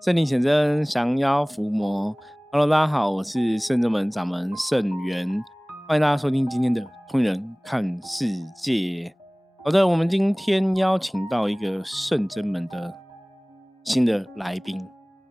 圣灵显真，降妖伏魔。Hello，大家好，我是圣真门掌门圣元，欢迎大家收听今天的《通人看世界》。好的，我们今天邀请到一个圣真门的新的来宾，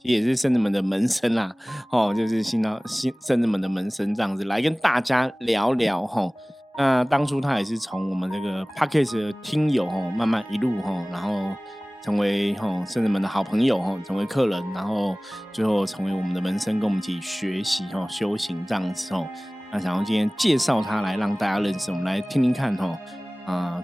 其实也是圣真门的门生啦。哦，就是新到新圣真门的门生这样子来跟大家聊聊哈。那当初他也是从我们这个 p a c k a g e 的听友哦，慢慢一路哈，然后。成为吼圣人们的好朋友吼，成为客人，然后最后成为我们的门生，跟我们一起学习吼修行这样子吼。那想要今天介绍他来让大家认识，我们来听听看吼啊，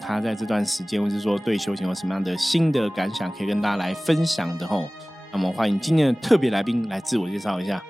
他在这段时间或是说对修行有什么样的新的感想，可以跟大家来分享的吼。那么欢迎今天的特别来宾来自我介绍一下。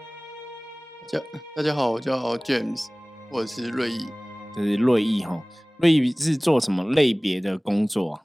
叫大家好，我叫 James，我是瑞意，这是瑞意吼。瑞意是做什么类别的工作？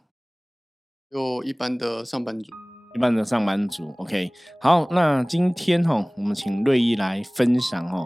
就一般的上班族，一般的上班族，OK。好，那今天哈，我们请瑞意来分享哦，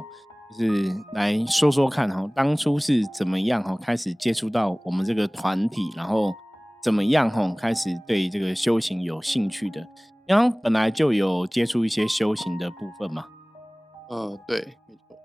就是来说说看哈，当初是怎么样哈，开始接触到我们这个团体，然后怎么样哈，开始对这个修行有兴趣的。然后本来就有接触一些修行的部分嘛。嗯，对，没错。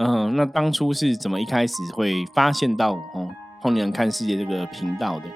嗯，那当初是怎么一开始会发现到哦，通年看世界这个频道的？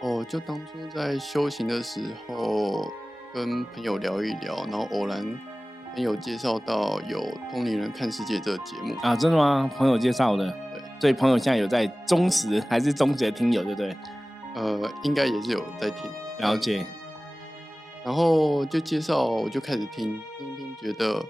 哦，就当初在修行的时候，跟朋友聊一聊，然后偶然朋友介绍到有《通灵人看世界》这个节目啊，真的吗？朋友介绍的，对，所以朋友现在有在忠实还是终结听友，对不对？呃，应该也是有在听，了解。然后就介绍，我就开始听，听听，觉得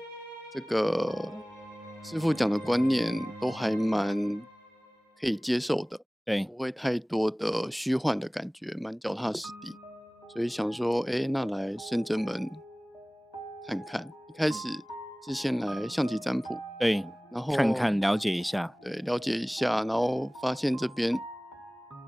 这个师傅讲的观念都还蛮可以接受的。对，不会太多的虚幻的感觉，蛮脚踏实地，所以想说，哎，那来深圳门看看。一开始是先来象棋占卜，对，然后看看了解一下，对，了解一下，然后发现这边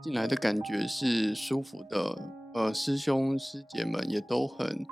进来的感觉是舒服的，呃，师兄师姐们也都很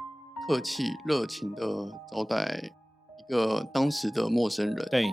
客气热情的招待一个当时的陌生人，对，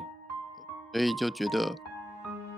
所以就觉得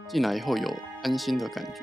进来以后有。安心的感觉。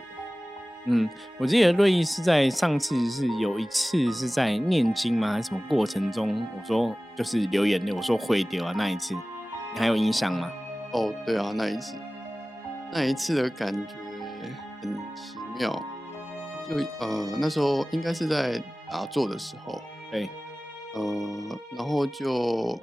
嗯，我记得瑞意是在上次是有一次是在念经吗？还是什么过程中？我说就是流眼泪，我说会丢啊那一次，你还有印象吗？哦，对啊，那一次，那一次的感觉很奇妙。就呃那时候应该是在打坐的时候，对，呃，然后就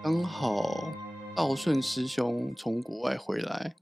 刚好道顺师兄从国外回来。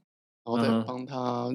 然后在帮他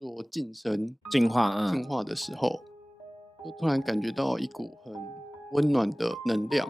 做晋升、进化、进化的时候，就突然感觉到一股很温暖的能量。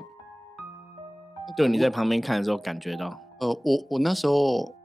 就你在旁边看的时候感觉到？呃，我我那时候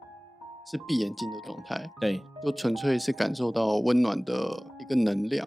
是闭眼睛的状态，对，就纯粹是感受到温暖的一个能量，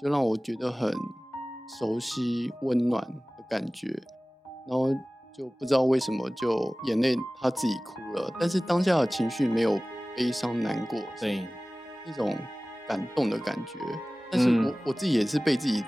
就让我觉得很熟悉、温暖的感觉。然后就不知道为什么就眼泪他自己哭了，但是当下的情绪没有。悲伤难过，对，一种感动的感觉。但是我我自己也是被自己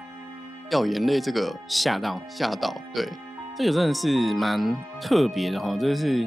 掉眼泪这个吓到，吓到。对，这个真的是蛮特别的哈。这是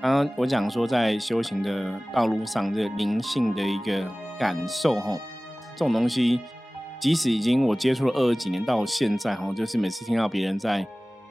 刚刚我讲说，在修行的道路上，这灵性的一个感受哈。这种东西，即使已经我接触了二十几年，到现在哈，就是每次听到别人在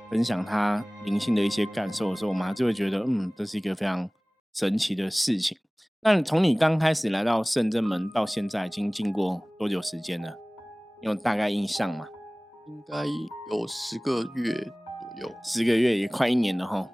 分享他灵性的一些感受的时候，我们还是会觉得，嗯，这是一个非常神奇的事情。那从你刚开始来到圣正门到现在，已经经过多久时间了？有大概印象吗？应该有十个月左右，十个月也快一年了哈。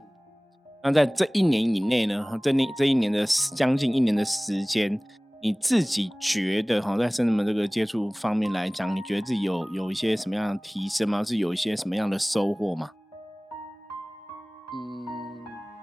那在这一年以内呢？这那这一年的将近一年的时间，你自己觉得哈，在圣正门这个接触方面来讲，你觉得自己有有一些什么样的提升吗？是有一些什么样的收获吗？嗯，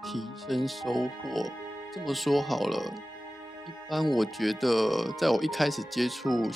提升收获，这么说好了。一般我觉得，在我一开始接触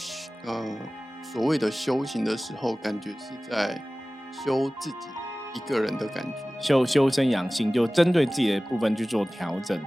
呃所谓的修行的时候，感觉是在修自己一个人的感觉，修修身养性，就针对自己的部分去做调整。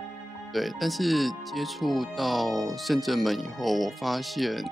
对，但是接触到圣正门以后，我发现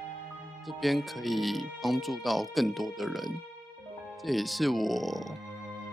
这边可以帮助到更多的人，这也是我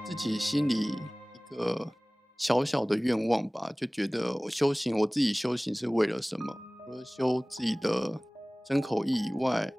自己心里一个。小小的愿望吧，就觉得我修行，我自己修行是为了什么？除了修自己的真口意以外，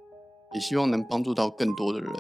也希望能帮助到更多的人。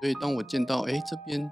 所以当我见到，哎，这边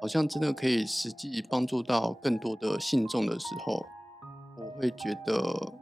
好像真的可以实际帮助到更多的信众的时候，我会觉得，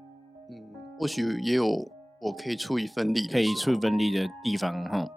嗯，或许也有我可以出一份力，可以出一份力的地方哈。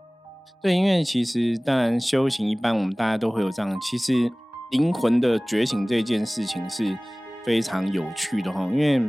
对，因为其实当然修行一般我们大家都会有这样，其实灵魂的觉醒这件事情是非常有趣的哈。因为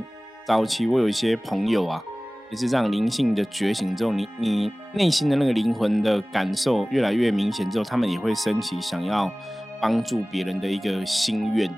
早期我有一些朋友啊。也是这样，灵性的觉醒之后，你你内心的那个灵魂的感受越来越明显之后，他们也会升起想要帮助别人的一个心愿。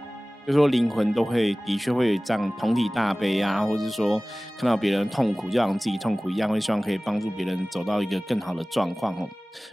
就说灵魂都会的确会这样同体大悲啊，或者是说看到别人痛苦，就像自己痛苦一样，会希望可以帮助别人走到一个更好的状况哦。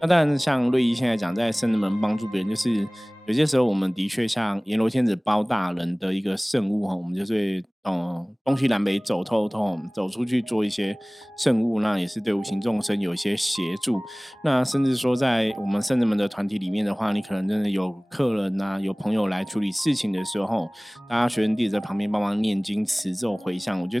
那当然，像瑞一现在讲，在圣人门帮助别人，就是有些时候我们的确像阎罗天子包大人的一个圣物哈，我们就是嗯东西南北走透透，走出去做一些圣物，那也是对无形众生有一些协助。那甚至说在我们圣人门的团体里面的话，你可能真的有客人呐，有朋友来处理事情的时候，大家学生弟子在旁边帮忙念经、持咒、回向，我觉得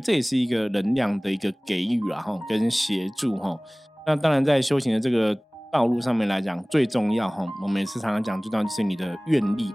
这也是一个能量的一个给予然后跟协助哈。那当然在修行的这个。道路上面来讲，最重要哈，我每次常常讲，最重要就是你的愿力。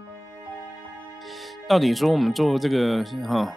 到底说我们做这个哈，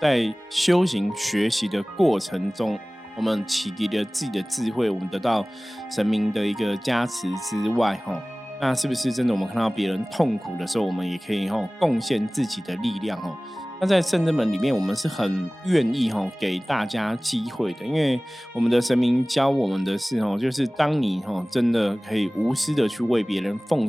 在修行学习的过程中，我们启迪了自己的智慧，我们得到神明的一个加持之外哈，那是不是真的？我们看到别人痛苦的时候，我们也可以哈贡献自己的力量哦。那在圣真门里面，我们是很愿意哈给大家机会的，因为我们的神明教我们的是哦，就是当你哈真的可以无私的去为别人奉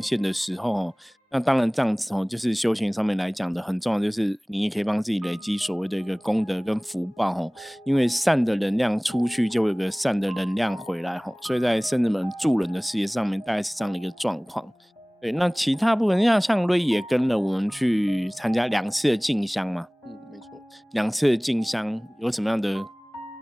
献的时候，那当然这样子哦，就是修行上面来讲的很重要，就是你也可以帮自己累积所谓的一个功德跟福报哈，因为善的能量出去就有个善的能量回来哈，所以在圣人门助人的事业上面，大概是这样的一个状况。对，那其他部分像像瑞也跟了我们去参加两次的进香嘛，嗯，没错，两次的进香有什么样的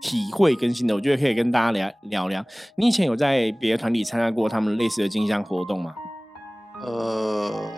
体会跟心得？我觉得可以跟大家聊聊聊。你以前有在别的团体参加过他们类似的进香活动吗？呃，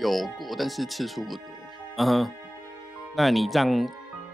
有过，但是次数不多。嗯哼，那你这样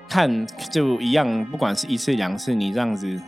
看就一样，不管是一次两次，你这样子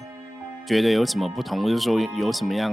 觉得有什么不同，或者说有什么样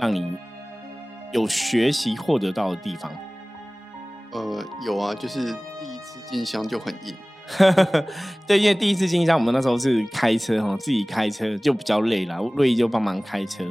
让你？有学习获得到的地方，呃，有啊，就是第一次进香就很硬，对，因为第一次进香，我们那时候是开车哈，自己开车就比较累了，瑞就帮忙开车，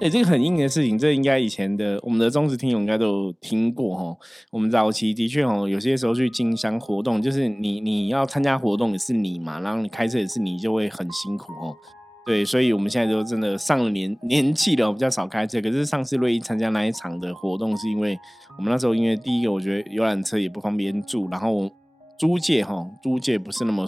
对，这个很硬的事情，这应该以前的我们的忠实听友应该都有听过哈。我们早期的确哦，有些时候去进香活动，就是你你要参加活动也是你嘛，然后你开车也是你，就会很辛苦哦。对，所以我们现在都真的上了年年纪了，我比较少开车。可是上次瑞一参加那一场的活动，是因为我们那时候因为第一个，我觉得游览车也不方便住，然后租借哈，租借不是那么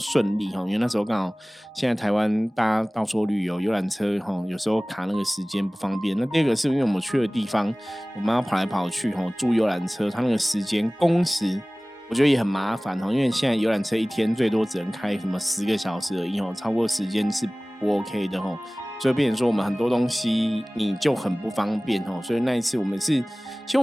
顺利哈，因为那时候刚好现在台湾大家到处旅游，游览车哈有时候卡那个时间不方便。那第二个是因为我们去的地方，我们要跑来跑去哈，租游览车，它那个时间工时，我觉得也很麻烦哈，因为现在游览车一天最多只能开什么十个小时而已哦，超过时间是。不 OK 的吼，所以变成说我们很多东西你就很不方便吼，所以那一次我们是，其实我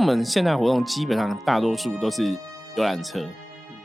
们现在活动基本上大多数都是游览车，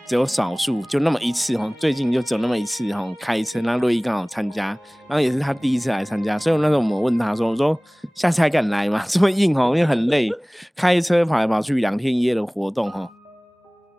只有少数就那么一次吼，最近就只有那么一次吼开车，那洛伊刚好参加，然后也是他第一次来参加，所以那时候我们问他说，我说下次还敢来吗？这么硬吼，因为很累，开车跑来跑去两天一夜的活动吼。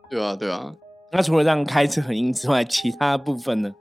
对啊对啊，那除了让开车很硬之外，其他部分呢？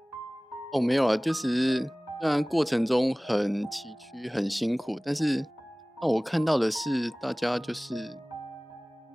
哦没有啊，就是。虽然过程中很崎岖、很辛苦，但是让我看到的是大家就是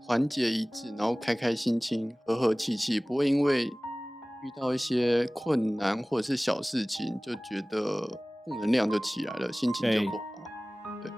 团结一致，然后开开心心、和和气气，不会因为遇到一些困难或者是小事情就觉得负能量就起来了，心情就不好。对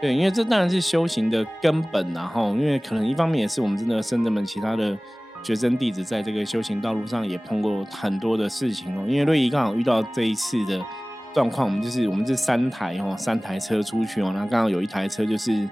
对，因为这当然是修行的根本，然后因为可能一方面也是我们真的圣人们其他的学生弟子在这个修行道路上也碰过很多的事情哦。因为瑞怡刚好遇到这一次的。状况，我们就是我们这三台哦，三台车出去哦，那刚好有一台车就是一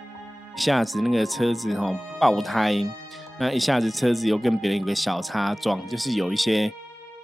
下子那个车子哈爆胎，那一下子车子又跟别人有个小擦撞，就是有一些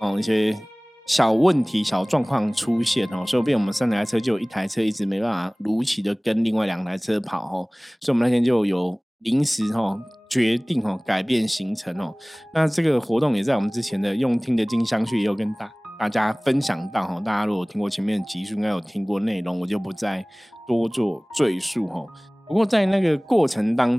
哦一些小问题、小状况出现哦，所以变我们三台车就有一台车一直没办法如期的跟另外两台车跑哦，所以我们那天就有临时哈决定哦改变行程哦，那这个活动也在我们之前的用听的金香去也有跟大。大家分享到哈，大家如果听过前面的集数，应该有听过内容，我就不再多做赘述哈。不不过在那个过程当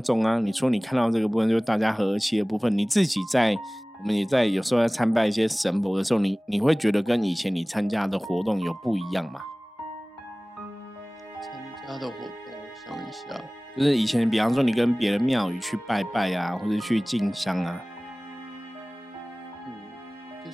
中啊，你说你看到这个部分，就是大家和气的部分，你自己在我们也在有时候在参拜一些神佛的时候，你你会觉得跟以前你参加的活动有不一样吗？参加的活动，我想一下，就是以前，比方说你跟别的庙宇去拜拜啊，或者去进香啊，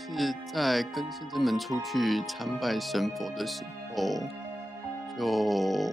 是在跟圣真门出去参拜神佛的时候，就。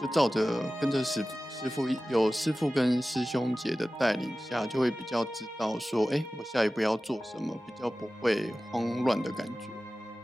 就照着跟着师师傅有师傅跟师兄姐的带领下，就会比较知道说，哎，我下一步要做什么，比较不会慌乱的感觉。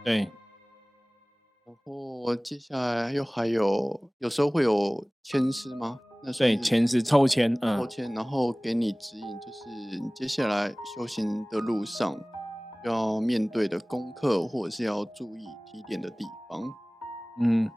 对。然后接下来又还有，有时候会有签师吗？那所以，签师抽签，嗯，抽签，然后给你指引，就是你接下来修行的路上要面对的功课，或者是要注意提点的地方。嗯。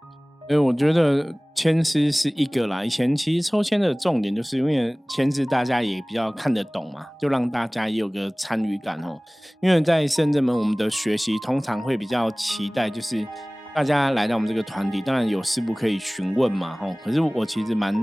因为我觉得签师是一个啦，以前其实抽签的重点就是因为签字大家也比较看得懂嘛，就让大家也有个参与感哦。因为在深圳门，我们的学习通常会比较期待，就是大家来到我们这个团体，当然有事不可以询问嘛，吼。可是我其实蛮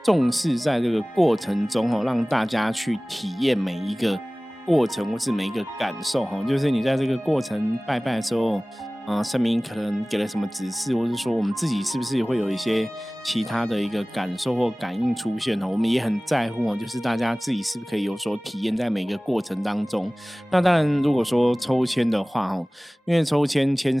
重视在这个过程中哦，让大家去体验每一个过程或是每一个感受哈，就是你在这个过程拜拜的时候。啊，神明可能给了什么指示，或者说我们自己是不是会有一些其他的一个感受或感应出现呢？我们也很在乎哦，就是大家自己是不是可以有所体验在每个过程当中。那当然，如果说抽签的话哦，因为抽签签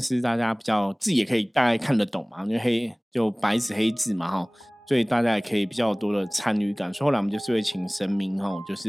师大家比较自己也可以大概看得懂嘛，因为黑就白纸黑字嘛哈，所以大家也可以比较多的参与感。所以后来我们就是会请神明哈，就是。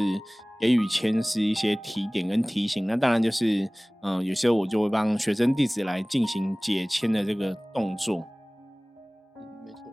给予签师一些提点跟提醒，那当然就是，嗯，有时候我就会帮学生弟子来进行解签的这个动作。嗯，没错。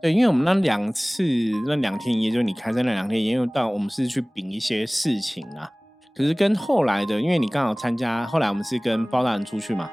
对，因为我们那两次那两天一夜，就是你开在那两天，也有到我们是去禀一些事情啊。可是跟后来的，因为你刚好参加，后来我们是跟包大人出去嘛，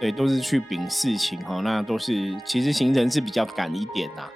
对，对，都是去禀事情哈，那都是其实行程是比较赶一点呐。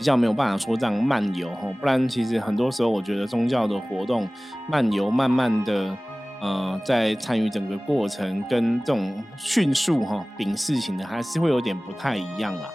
比较没有办法说这样漫游哈，不然其实很多时候我觉得宗教的活动漫游慢慢的，呃，在参与整个过程跟这种迅速哈禀事情的还是会有点不太一样啦。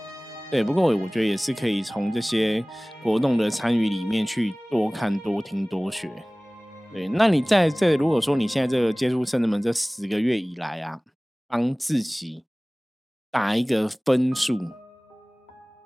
对，不过我觉得也是可以从这些活动的参与里面去多看多听多学。对，那你在这如果说你现在这个接触圣人们这十个月以来啊，帮自己打一个分数。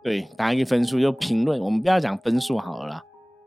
对，打一个分数就评论，我们不要讲分数好了啦，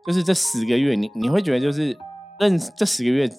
就是这十个月，你你会觉得就是认这十个月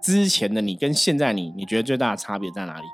之前的你跟现在你，你觉得最大的差别在哪里？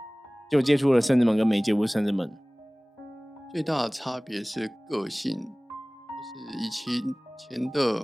就接触了圣子门跟没接触圣子门，最大的差别是个性，就是以前前的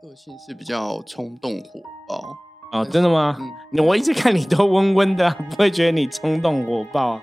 个性是比较冲动火爆啊，真的吗？嗯，我一直看你都温温的，不会觉得你冲动火爆。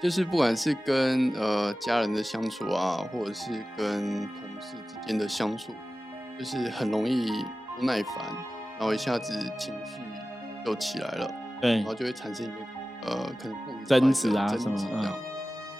就是不管是跟呃家人的相处啊，或者是跟同事之间的相处，就是很容易不耐烦，然后一下子情绪又起来了，对，然后就会产生一些呃可能不争执啊什么这样。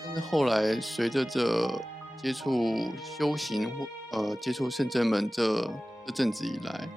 但是后来随着这接触修行或呃接触圣真门这这阵子以来，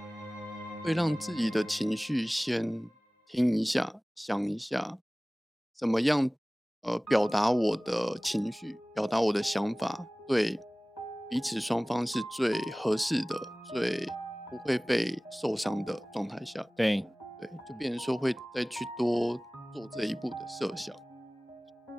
会让自己的情绪先听一下，想一下怎么样。呃，表达我的情绪，表达我的想法，对彼此双方是最合适的，最不会被受伤的状态下，对对，就变成说会再去多做这一步的设想。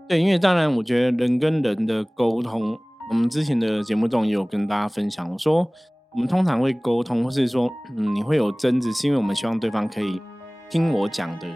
对，因为当然，我觉得人跟人的沟通，我们之前的节目中也有跟大家分享，我说我们通常会沟通，或是说，嗯，你会有争执，是因为我们希望对方可以听我讲的。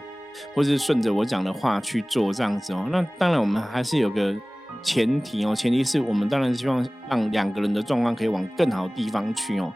或是顺着我讲的话去做这样子哦，那当然我们还是有个前提哦，前提是我们当然希望让两个人的状况可以往更好的地方去哦。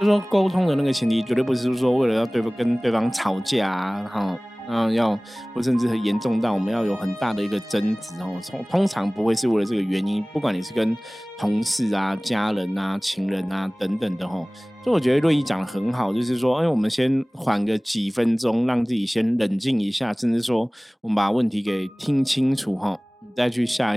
就说沟通的那个前提，绝对不是说为了要对方跟对方吵架啊，然后。那要或甚至很严重到我们要有很大的一个争执哦，通通常不会是为了这个原因，不管你是跟同事啊、家人啊、情人啊等等的吼，所以我觉得瑞怡讲的很好，就是说，哎，我们先缓个几分钟，让自己先冷静一下，甚至说我们把问题给听清楚哈，再去下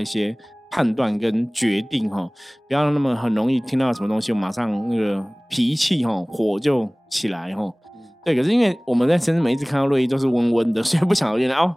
一些判断跟决定哈，不要那么很容易听到什么东西，我马上那个脾气哈火就起来哈。对，可是因为我们在深圳每一次看到瑞伊都是温温的，所以不想原来哦。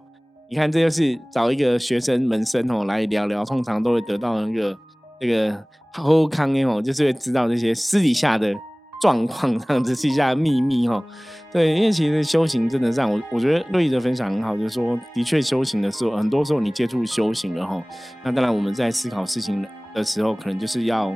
你看，这就是找一个学生门生哦来聊聊，通常都会得到那个那个好康哎哦，就是会知道这些私底下的状况，这样子是一下秘密哈。对，因为其实修行真的让我，我觉得瑞的分享很好，就是说，的确修行的时候，很多时候你接触修行了哈，那当然我们在思考事情的时候，可能就是要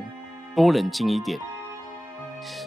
多冷静一点。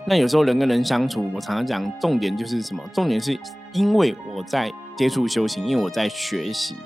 那有时候人跟人相处，我常常讲，重点就是什么？重点是因为我在接触修行，因为我在学习。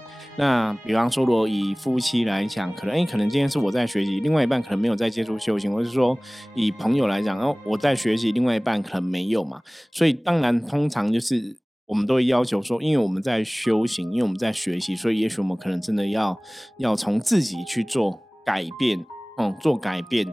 那比方说，如果以夫妻来讲，可能哎，可能今天是我在学习，另外一半可能没有在接触修行，或是说以朋友来讲，然后我在学习，另外一半可能没有嘛。所以当然，通常就是我们都会要求说，因为我们在修行，因为我们在学习，所以也许我们可能真的要要从自己去做改变，嗯，做改变。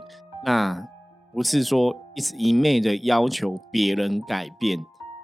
那不是说一直一昧的要求别人改变。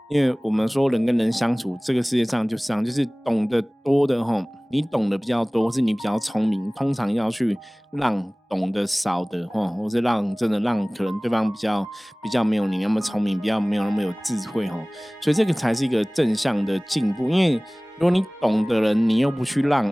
因为我们说人跟人相处，这个世界上就是这样，就是懂得多的哈，你懂得比较多，是你比较聪明，通常要去让懂得少的哈，或是让真的让可能对方比较比较没有你那么聪明，比较没有那么有智慧哈，所以这个才是一个正向的进步。因为如果你懂的人，你又不去让，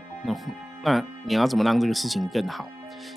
那你要怎么让这个事情更好？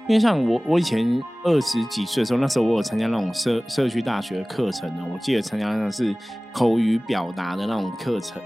因为像我，我以前二十几岁的时候，那时候我有参加那种社社区大学的课程呢。我记得参加的是口语表达的那种课程。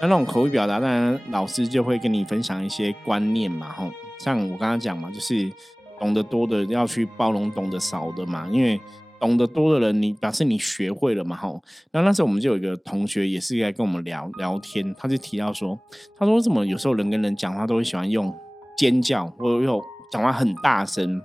那那种口语表达，当然老师就会跟你分享一些观念嘛，吼。像我刚刚讲嘛，就是懂得多的要去包容懂得少的嘛。因为懂得多的人，你表示你学会了嘛，吼。那那时候我们就有一个同学也是在跟我们聊聊天，他就提到说，他说为什么有时候人跟人讲话都会喜欢用尖叫或用。讲话很大声，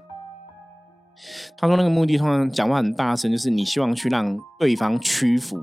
他说那个目的通常讲话很大声，就是你希望去让对方屈服，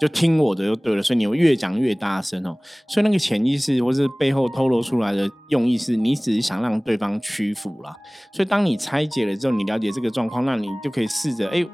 就听我的就对了。所以你越讲越大声哦，所以那个潜意识或是背后透露出来的用意是你只是想让对方屈服啦。所以当你拆解了之后，你了解这个状况，那你就可以试着，哎，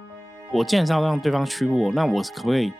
我既然是要让对方屈服，那我可不可以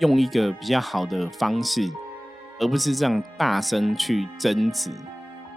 用一个比较好的方式，而不是这样大声去争执？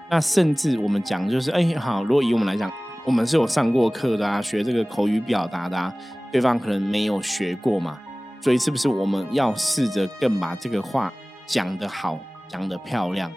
那甚至我们讲就是，哎，好，如果以我们来讲，我们是有上过课的啊，学这个口语表达的啊，对方可能没有学过嘛，所以是不是我们要试着更把这个话讲得好，讲得漂亮？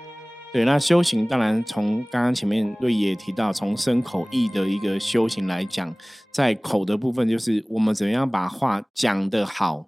对，那修行当然从刚刚前面瑞也提到，从身口意的一个修行来讲，在口的部分就是我们怎么样把话讲得好，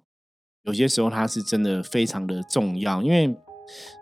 有些时候它是真的非常的重要，因为。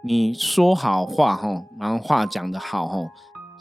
你说好话哈，然后话讲的好哈，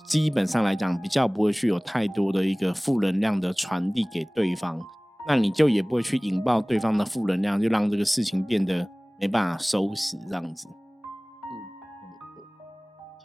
基本上来讲比较不会去有太多的一个负能量的传递给对方，那你就也不会去引爆对方的负能量，就让这个事情变得没办法收拾这样子。嗯，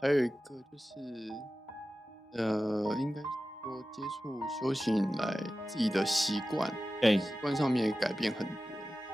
还有一个就是，呃，应该说接触修行以来自己的习惯，对习惯上面改变很多，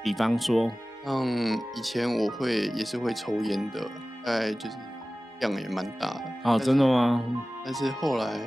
比方说。像以前我会也是会抽烟的，大概就是量也蛮大的啊，真的吗？但是后来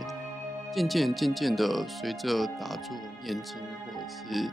渐渐渐渐的，随着打坐、念经，或者是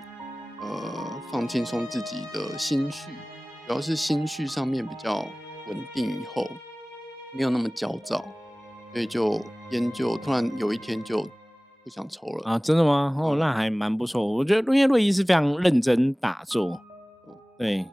呃放轻松自己的心绪，主要是心绪上面比较稳定以后，没有那么焦躁，所以就烟就突然有一天就不想抽了啊，真的吗？哦，那还蛮不错。我觉得因为瑞伊是非常认真打坐。对，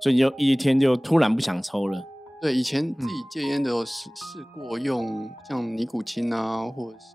所以就一天就突然不想抽了。对，以前自己戒烟的时候试试过用像尼古清啊，或者是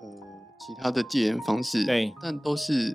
呃其他的戒烟方式，对，但都是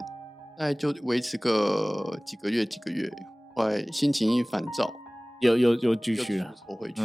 大概就维持个几个月，几个月，后来心情一烦躁，又又又继续了，抽回去，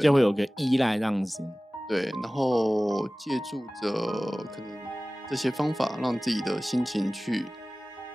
就会有个依赖这样子。对，然后借助着可能这些方法，让自己的心情去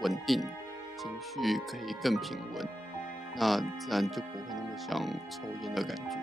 稳定。情绪可以更平稳，那自然就不会那么想抽烟的感觉。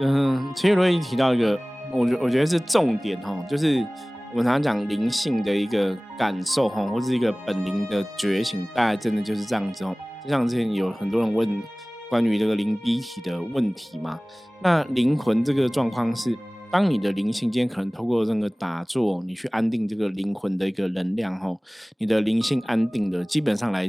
嗯，其实罗伊提到一个，我觉我觉得是重点哈，就是我们常常讲灵性的一个感受哈，或是一个本灵的觉醒，大概真的就是这样子哦。就像之前有很多人问关于这个灵逼体的问题嘛，那灵魂这个状况是。当你的灵性今天可能透过这个打坐，你去安定这个灵魂的一个能量吼，你的灵性安定了，基本上来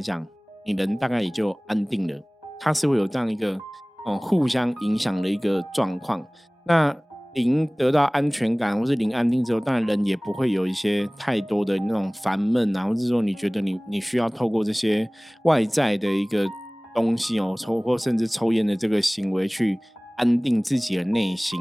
讲，你人大概也就安定了。它是会有这样一个哦互相影响的一个状况。那灵得到安全感，或是灵安定之后，当然人也不会有一些太多的那种烦闷啊，或者说你觉得你你需要透过这些外在的一个东西哦，抽或甚至抽烟的这个行为去安定自己的内心。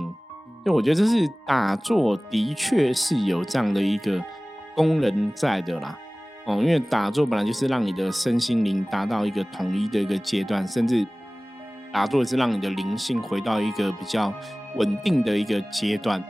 就我觉得这是打坐，的确是有这样的一个功能在的啦。哦，因为打坐本来就是让你的身心灵达到一个统一的一个阶段，甚至打坐是让你的灵性回到一个比较稳定的一个阶段。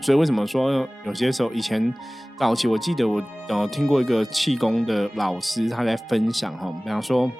所以为什么说有些时候以前早期，我记得我呃听过一个气功的老师他在分享哈，比方说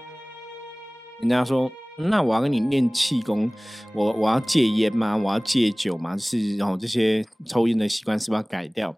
人家说。那我要跟你练气功，我我要戒烟吗？我要戒酒吗？是然后这些抽烟的习惯是不是要改掉？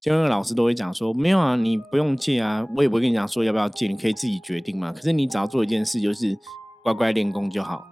就那个老师都会讲说，没有啊，你不用戒啊，我也不会跟你讲说要不要戒，你可以自己决定嘛。可是你只要做一件事，就是乖乖练功就好。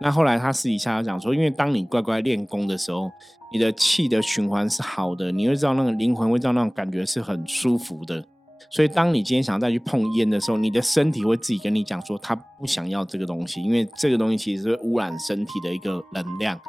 那后来他私底下讲说，因为当你乖乖练功的时候，你的气的循环是好的，你会知道那个灵魂会知道那种感觉是很舒服的。所以，当你今天想再去碰烟的时候，你的身体会自己跟你讲说，他不想要这个东西，因为这个东西其实是污染身体的一个能量。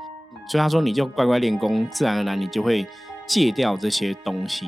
所以他说，你就乖乖练功，自然而然你就会戒掉这些东西。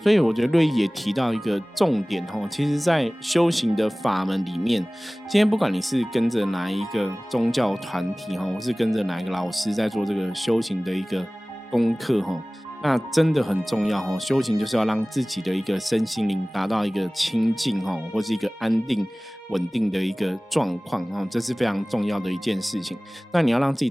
所以我觉得瑞也提到一个重点哦，其实，在修行的法门里面，今天不管你是跟着哪一个宗教团体哈，或是跟着哪一个老师在做这个修行的一个功课哈。那真的很重要哈，修行就是要让自己的一个身心灵达到一个清净哈，或是一个安定稳定的一个状况哈，这是非常重要的一件事情。那你要让自己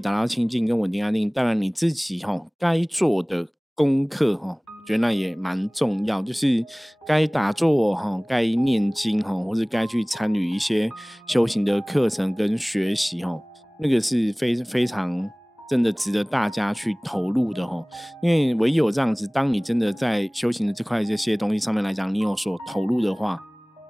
达到清净跟稳定安定，当然你自己哈该做的功课哈，我觉得那也蛮重要，就是该打坐哈，该念经哈，或者该去参与一些修行的课程跟学习哈，那个是非非常。真的值得大家去投入的吼，因为唯有这样子，当你真的在修行的这块这些东西上面来讲，你有所投入的话，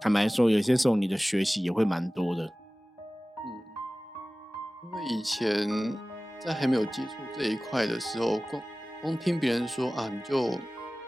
坦白说，有些时候你的学习也会蛮多的。嗯，因为以前在还没有接触这一块的时候，光光听别人说啊，你就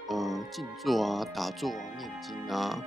呃静坐啊、打坐啊、念经啊，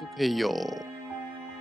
就可以有。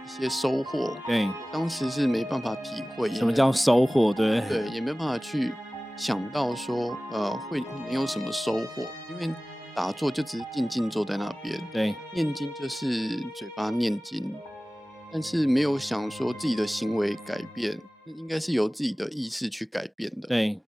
一些收获，对，当时是没办法体会什么叫收获，对，对，也没办法去想到说，呃，会能有什么收获，因为打坐就只是静静坐在那边，对，念经就是嘴巴念经，但是没有想说自己的行为改变，那应该是由自己的意识去改变的，对，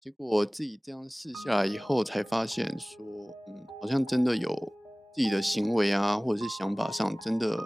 结果自己这样试下来以后，才发现说，嗯，好像真的有自己的行为啊，或者是想法上真的。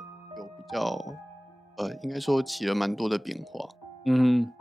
较，呃，应该说起了蛮多的变化。嗯，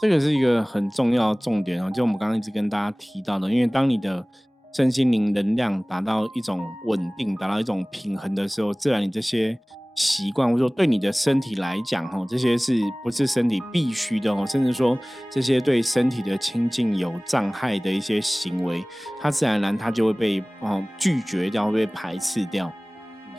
这个是一个很重要重点哦，就我们刚刚一直跟大家提到的，因为当你的身心灵能量达到一种稳定、达到一种平衡的时候，自然你这些习惯，或者说对你的身体来讲，哈，这些是不是身体必须的哦？甚至说这些对身体的清净有障碍的一些行为，它自然而然它就会被哦拒绝掉，会被排斥掉。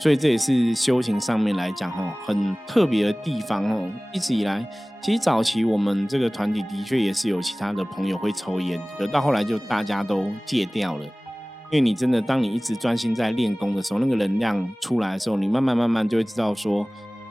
所以这也是修行上面来讲，哈，很特别的地方哦。一直以来，其实早期我们这个团体的确也是有其他的朋友会抽烟，可到后来就大家都戒掉了。因为你真的，当你一直专心在练功的时候，那个能量出来的时候，你慢慢慢慢就会知道说，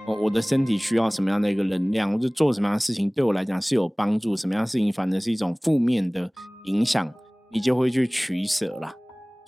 哦，我的身体需要什么样的一个能量，或者做什么样的事情对我来讲是有帮助，什么样的事情反而是一种负面的影响，你就会去取舍啦。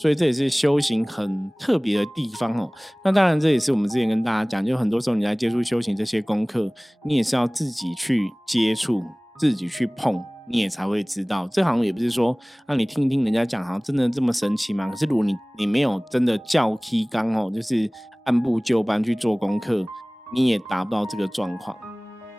所以这也是修行很特别的地方哦。那当然，这也是我们之前跟大家讲，就很多时候你在接触修行这些功课，你也是要自己去接触、自己去碰，你也才会知道。这好像也不是说让你听听人家讲，好像真的这么神奇吗？可是如果你你没有真的教梯纲哦，就是按部就班去做功课，你也达不到这个状况。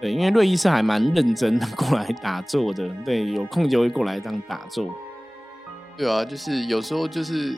对，因为瑞医师还蛮认真的过来打坐的，对，有空就会过来这样打坐。对啊，就是有时候就是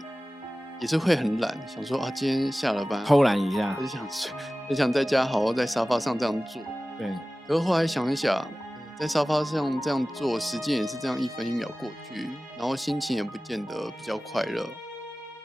也是会很懒，想说啊，今天下了班偷懒一下，很想睡，很想在家好好在沙发上这样做。对，可是后来想一想，在沙发上这样做，时间也是这样一分一秒过去，然后心情也不见得比较快乐，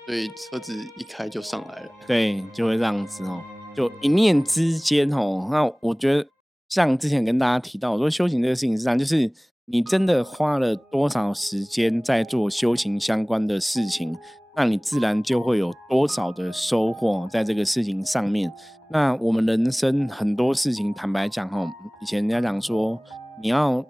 所以车子一开就上来了。对，就会这样子哦，就一念之间哦。那我觉得像之前跟大家提到，我说修行这个事情是这样，就是。你真的花了多少时间在做修行相关的事情，那你自然就会有多少的收获在这个事情上面。那我们人生很多事情，坦白讲哈，以前人家讲说，你要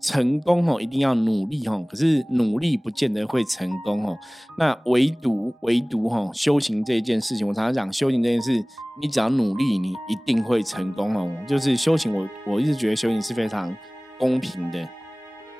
成功哦，一定要努力哦，可是努力不见得会成功哦。那唯独唯独哈，修行这一件事情，我常常讲，修行这件事，你只要努力，你一定会成功哦。就是修行，我我一直觉得修行是非常公平的。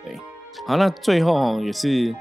对，好，那最后哦，也是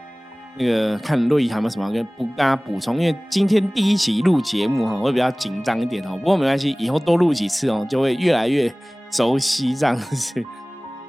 那个看洛伊还有没有什么跟补大家补充？因为今天第一期录节目哈，会比较紧张一点哦。不过没关系，以后多录几次哦，就会越来越熟悉这样子。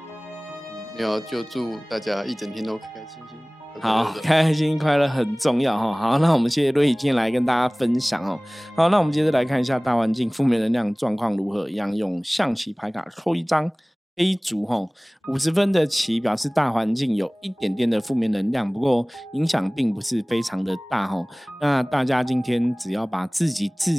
没有，就祝大家一整天都开开心心。好，开开心心快乐很重要哈。好，那我们谢谢洛伊今天来跟大家分享哦。好，那我们接着来看一下大环境负面能量状况如何，一样用象棋牌卡抽一张。A 组哈，五十分的棋表示大环境有一点点的负面能量，不过影响并不是非常的大哈。那大家今天只要把自己自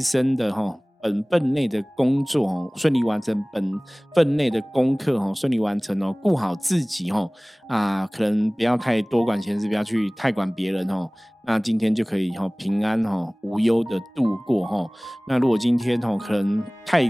身的哈本分内的工作哦顺利完成，本分内的功课哦顺利完成哦，顾好自己哦啊，可能不要太多管闲事，不要去太管别人哦。那今天就可以哈平安哈无忧的度过哈。那如果今天哦可能太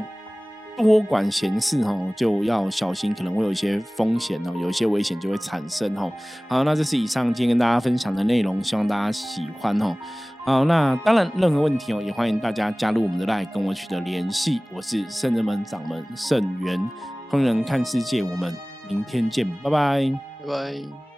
多管闲事哈，就要小心，可能会有一些风险哦，有一些危险就会产生哦。好，那这是以上今天跟大家分享的内容，希望大家喜欢哦。好，那当然任何问题哦，也欢迎大家加入我们的 LINE 跟我取得联系。我是圣人门掌门圣元，通人看世界，我们明天见，拜拜，拜拜。